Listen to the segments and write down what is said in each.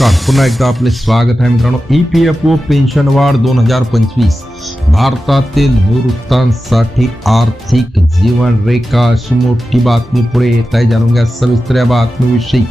नमस्कार. पुन्हा एकदा आपले स्वागत आहे मित्रांनो. E P F O pension वाढ दोन हजार पंचवीस. भारतातील निवृत्तांसाठी आर्थिक जीवन रेखा अशी मोठी बातमी पुढे येत आहे. जाणून घ्या सविस्तर या बातमीविषयी.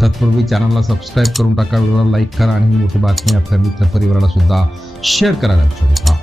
तत्पूर्वी चॅनलला सबस्क्राईब करून टाका. व्हिडिओला लाईक करा आणि मोठी बातमी आपल्या मित्र परिवाराला सुद्धा शेअर करायला विसरू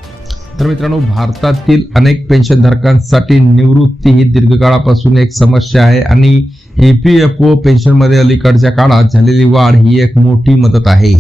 तर मित्रांनो भारतातील अनेक पेन्शनधारकांसाठी निवृत्ती ही दीर्घकाळापासून एक समस्या आहे आणि ईपीएफओ पेन्शनमध्ये अलीकडच्या काळात झालेली वाढ ही एक मोठी मदत आहे.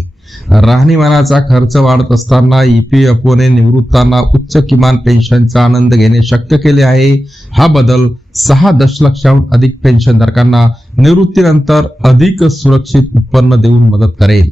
राहणीमानाचा खर्च वाढत असताना ईपीएफओ ने निवृत्तांना उच्च किमान पेन्शनचा आनंद घेणे शक्य केले आहे. हा बदल सहा दशलक्षाहून अधिक पेन्शनधारकांना निवृत्तीनंतर अधिक सुरक्षित उत्पन्न देऊन मदत करेल.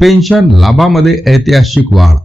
पेन्शन लाभामध्ये ऐतिहासिक वाढ.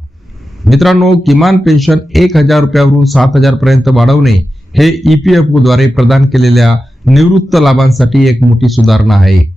मित्रांनो किमान पेन्शन एक हजार रुपयावरून सात हजार पर्यंत वाढवणे हे ईपीएफओ द्वारे प्रदान केलेल्या निवृत्त लाभांसाठी एक मोठी सुधारणा आहे.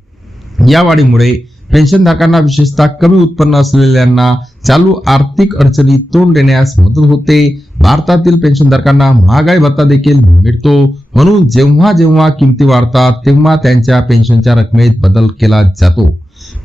या वाढीमुळे पेन्शनधारकांना विशेषतः कमी उत्पन्न असलेल्यांना चालू आर्थिक अडचणी तोंड देण्यास मदत होते. भारतातील पेन्शनधारकांना महागाई भत्ता देखील मिळतो. म्हणून जेव्हा जेव्हा किमती वाढतात तेव्हा त्यांच्या पेन्शनच्या रकमेत बदल केला जातो.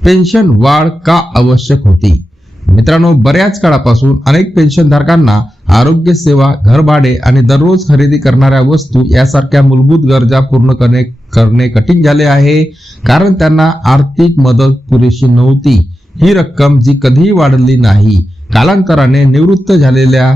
पेन्शन वाढ का आवश्यक होती? मित्रांनो बऱ्याच काळापासून अनेक पेन्शनधारकांना आरोग्य सेवा घरभाडे आणि दररोज खरेदी करणाऱ्या वस्तू यासारख्या मूलभूत गरजा पूर्ण करणे करणे कठीण झाले आहे. कारण त्यांना आर्थिक मदत पुरेशी नव्हती. ही रक्कम जी कधीही वाढली नाही कालांतराने निवृत्त झालेल्या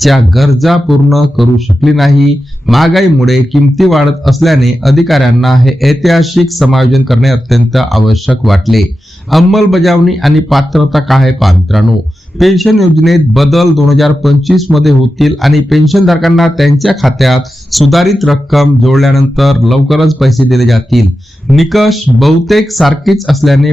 ज्या गरजा पूर्ण करू शकली नाही. महागाईमुळे किमती वाढत असल्याने अधिकाऱ्यांना हे ऐतिहासिक समायोजन करणे अत्यंत आवश्यक वाटले. अंमलबजावणी आणि पात्रता काय आहे मित्रांनो पेन्शन योजनेत बदल दोन हजार पंचवीसमध्ये होतील आणि पेन्शनधारकांना त्यांच्या खात्यात सुधारित रक्कम जोडल्यानंतर लवकरच पैसे दिले जातील. निकष बहुतेक सारखेच असल्याने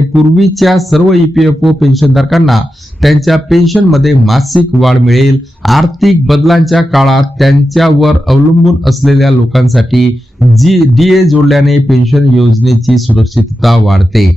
पूर्वीच्या सर्व ईपीएफओ पेन्शनधारकांना त्यांच्या पेन्शनमध्ये मासिक वाढ मिळेल. आर्थिक बदलांच्या काळात त्यांच्यावर अवलंबून असलेल्या लोकांसाठी जी डीए जोडल्याने पेन्शन योजनेची सुरक्षितता वाढते.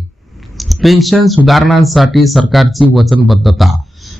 पेन्शन सुधारणांसाठी सरकारची वचनबद्धता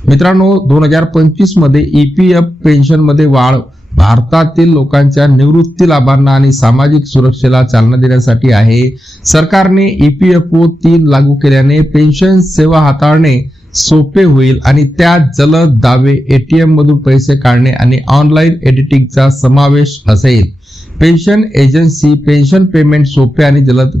मित्रांनो दोन हजार पंचवीसमध्ये ईपीएफ पेन्शनमध्ये वाढ भारतातील लोकांच्या निवृत्ती लाभांना आणि सामाजिक सुरक्षेला चालना देण्यासाठी आहे. सरकारने ईपीएफओ तीन लागू केल्याने पेन्शन सेवा हाताळणे सोपे होईल आणि त्या जलद दावे एटीएम मधून पैसे काढणे आणि ऑनलाईन एडिटिंगचा समावेश असेल. पेन्शन एजन्सी पेन्शन पेमेंट सोपे आणि जलद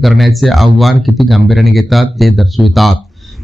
करण्याचे आव्हान किती गांभीर्याने घेतात ते दर्शवितात.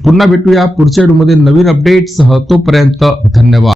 पुन्हा भेटूया पुढच्या व्हिडिओमध्ये नवीन अपडेटसह तोपर्यंत धन्यवाद.